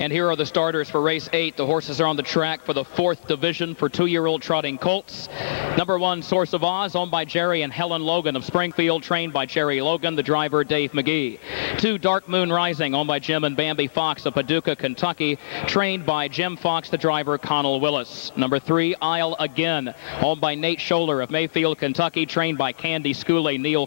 And here are the starters for race eight. The horses are on the track for the fourth division for two-year-old trotting colts. Number one, Source of Oz, owned by Jerry and Helen Logan of Springfield, trained by Jerry Logan, the driver Dave Magee. Two, Dark Moon Rising, owned by Jim and Bambi Fox of Paducah, Kentucky, trained by Jim Fox, the driver Connell Willis. Number three, Isle Again, owned by Nate Scholler of Mayfield, Kentucky, trained by Candy Schooley, Neil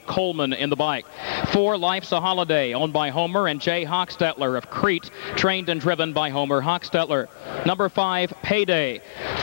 Coleman in the bike. Four, Life's a Holiday, owned by Homer and Jay Hochstetler of Crete, trained and driven by Homer Hochstetler. Number five, Payday,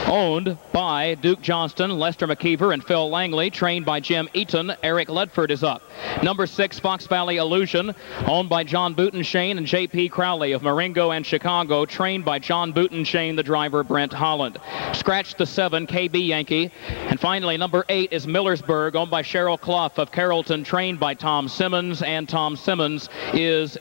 owned by Duke Johnston, Lester McKeever, and Phil Langley, trained by Jim Eaton. Eric Ledford is up. Number six, Fox Valley Illusion, owned by John Shane and J.P. Crowley of Marengo and Chicago, trained by John Shane, the driver Brent Holland. Scratch the seven, KB Yankee. And finally, number eight is Millersburg, owned by Cheryl Clough of Carrollton, trained by Tom Simmons, and Tom Simmons is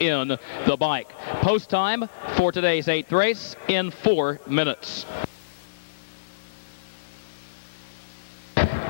in the bike. Post time for today's eighth race in four minutes.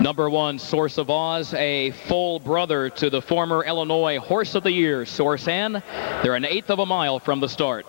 Number one, Source of Oz, a full brother to the former Illinois Horse of the Year, Source N. They're an eighth of a mile from the start.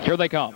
Here they come.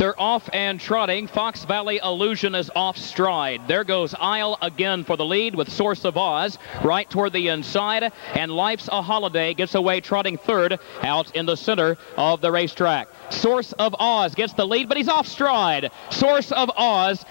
They're off and trotting. Fox Valley Illusion is off stride. There goes Isle again for the lead with Source of Oz right toward the inside. And Life's a Holiday gets away trotting third out in the center of the racetrack. Source of Oz gets the lead, but he's off stride. Source of Oz,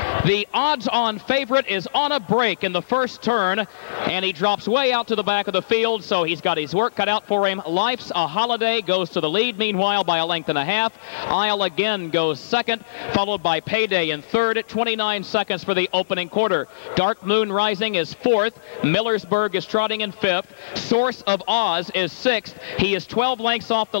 the odds-on favorite, is on a break in the first turn, and he drops way out to the back of the field, so he's got his work cut out for him. Life's a Holiday goes to the lead, meanwhile, by a length and a half. Isle again goes second, followed by Payday in third at 29 seconds for the opening quarter. Dark Moon Rising is fourth. Millersburg is trotting in fifth. Source of Oz is sixth. He is 12 lengths off the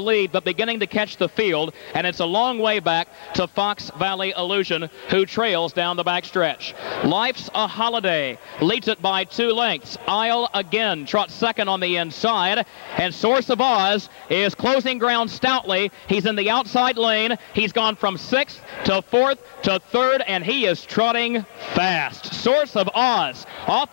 lead, but beginning to catch the field, and it's a long way back to Fox Valley Illusion, who trails down the backstretch. Life's a Holiday leads it by two lengths. Isle again trots second on the inside, and Source of Oz is closing ground stoutly. He's in the outside lane. He's gone from sixth to fourth to third, and he is trotting fast. Source of Oz off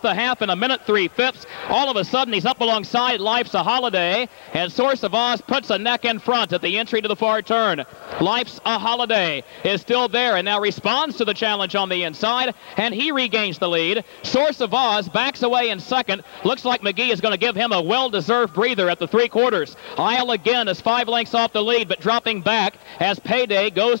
the half in a minute three fifths. All of a sudden, he's up alongside Life's a Holiday, and Source of Oz puts a neck in front at the entry to the far turn. Life's a Holiday is still there and now responds to the challenge on the inside, and he regains the lead. Source of Oz backs away in second. Looks like Magee is going to give him a well-deserved breather at the three quarters. Isle again is five lengths off the lead, but dropping back as Payday goes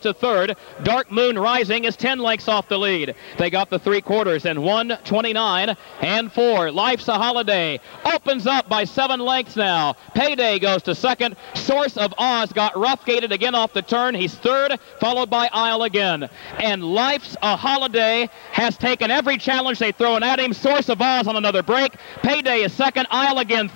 to third. Dark Moon Rising is 10 lengths off the lead. They got the three quarters in 129 and 4. Life's a Holiday opens up by seven lengths now. Payday goes to second. Source of Oz got rough gaited again off the turn. He's third, followed by Isle again. And Life's a Holiday has taken every challenge they've thrown at him. Source of Oz on another break. Payday is second. Isle again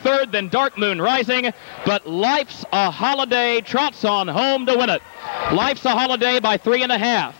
third, then Dark Moon Rising. But Life's a Holiday trots on home to win it. Life's a Holiday by three and a half.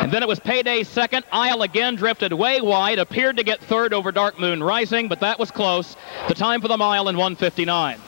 And then it was Payday second. Isle again drifted way wide, appeared to get third over Dark Moon Rising, but that was close. The time for the mile in 159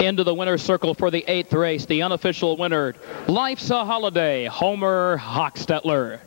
into the winner's circle for the eighth race. The unofficial winner, Life's a Holiday, Homer Hochstetler.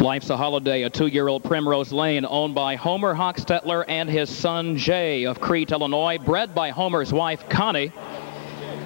Life's a Holiday, a two-year-old Primrose Lane, owned by Homer Hochstetler and his son Jay of Crete, Illinois, bred by Homer's wife Connie.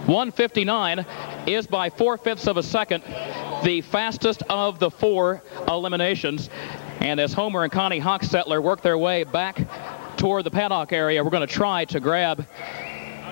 159 is by four-fifths of a second the fastest of the four eliminations. And as Homer and Connie Hochstetler work their way back toward the paddock area, we're going to try to grab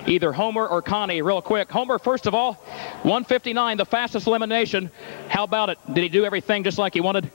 either Homer or Connie real quick. Homer, first of all, 159, the fastest elimination. How about it? Did he do everything just like he wanted?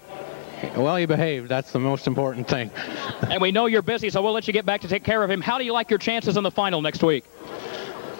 Well, he behaved. That's the most important thing. and we know you're busy, so we'll let you get back to take care of him. How do you like your chances in the final next week?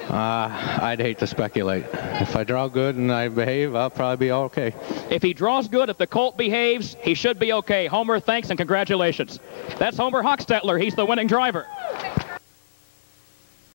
Uh, I'd hate to speculate. If I draw good and I behave, I'll probably be okay. If he draws good, if the colt behaves, he should be okay. Homer, thanks and congratulations. That's Homer Hochstetler. He's the winning driver.